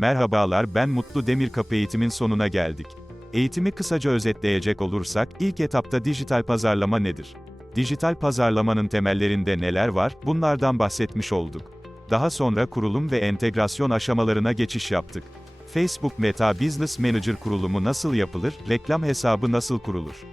Merhabalar ben Mutlu Demirkapı eğitimin sonuna geldik. Eğitimi kısaca özetleyecek olursak, ilk etapta dijital pazarlama nedir? Dijital pazarlamanın temellerinde neler var, bunlardan bahsetmiş olduk. Daha sonra kurulum ve entegrasyon aşamalarına geçiş yaptık. Facebook Meta Business Manager kurulumu nasıl yapılır, reklam hesabı nasıl kurulur?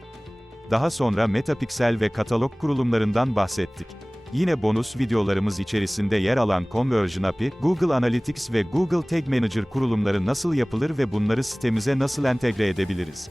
Daha sonra Metapixel ve katalog kurulumlarından bahsettik. Yine bonus videolarımız içerisinde yer alan Conversion API, Google Analytics ve Google Tag Manager kurulumları nasıl yapılır ve bunları sitemize nasıl entegre edebiliriz?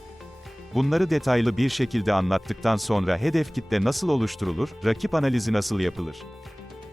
Bunları detaylı bir şekilde anlattıktan sonra hedef kitle nasıl oluşturulur, rakip analizi nasıl yapılır?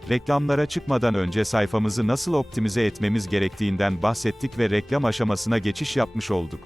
Reklamlara çıkmadan önce sayfamızı nasıl optimize etmemiz gerektiğinden bahsettik ve reklam aşamasına geçiş yapmış olduk.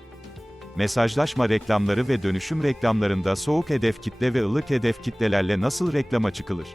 Mesajlaşma reklamları ve dönüşüm reklamlarında soğuk hedef kitle ve ılık hedef kitlelerle nasıl reklama çıkılır?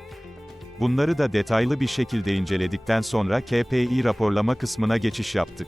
Bunları da detaylı bir şekilde inceledikten sonra KPI raporlama kısmına geçiş yaptık.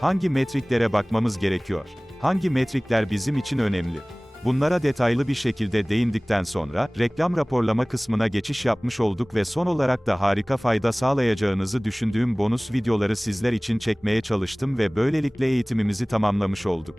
Hangi metriklere bakmamız gerekiyor? Hangi metrikler bizim için önemli? Bunlara detaylı bir şekilde değindikten sonra, reklam raporlama kısmına geçiş yapmış olduk ve son olarak da harika fayda sağlayacağınızı düşündüğüm bonus videoları sizler için çekmeye çalıştım ve böylelikle eğitimimizi tamamlamış olduk.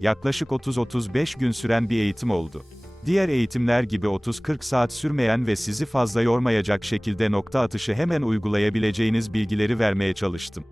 Yaklaşık 30-35 gün süren bir eğitim oldu. Diğer eğitimler gibi 30-40 saat sürmeyen ve sizi fazla yormayacak şekilde nokta atışı hemen uygulayabileceğiniz bilgileri vermeye çalıştım.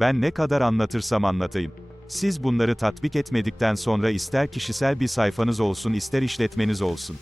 Ben ne kadar anlatırsam anlatayım. Siz bunları tatbik etmedikten sonra ister kişisel bir sayfanız olsun ister işletmeniz olsun.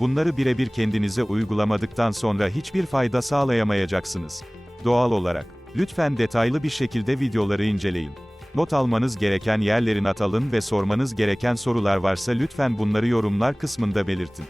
Bunları birebir kendinize uygulamadıktan sonra hiçbir fayda sağlayamayacaksınız. Doğal olarak. Lütfen detaylı bir şekilde videoları inceleyin. Not almanız gereken yerlerin not alın ve sormanız gereken sorular varsa lütfen bunları yorumlar kısmında belirtin.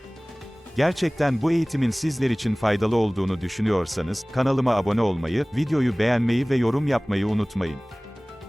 Gerçekten bu eğitimin sizler için faydalı olduğunu düşünüyorsanız, kanalıma abone olmayı, videoyu beğenmeyi ve yorum yapmayı unutmayın.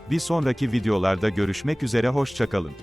Bir sonraki videolarda görüşmek üzere hoşçakalın.